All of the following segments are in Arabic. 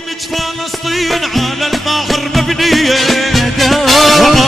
يديمج فلسطين على البحر مبنية.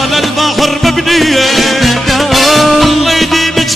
على البحر مبنية. الله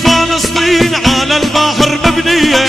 فلسطين على البحر مبنية.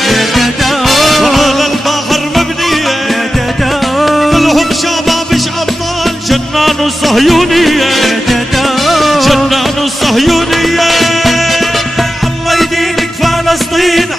البحر مبنية. كلهم أبطال. جنان الصهيونية الله يديمج فلسطين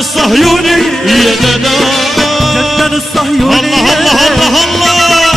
الصهيوني. يا دادا جنن الصهيونية الله الله الله الله.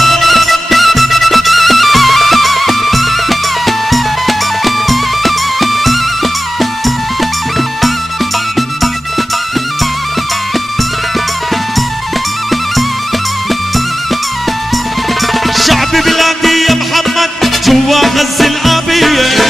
شعبي بلادي يا محمد جوا غزة الآبية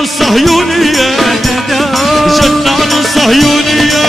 الصهيونية جنان الصهيونية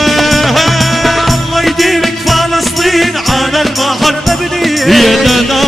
الله يديمك فلسطين على البحر مبنية يا دادا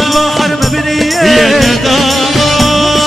البحر مبنية يا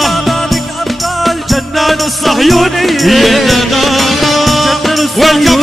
شبابك أبطال جنان جنان الصهيوني يا جنان والقبلة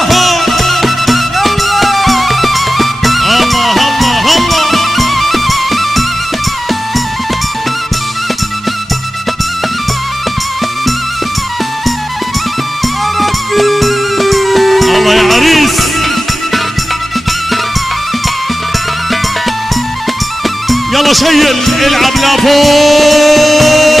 يلا شيل العب لفوق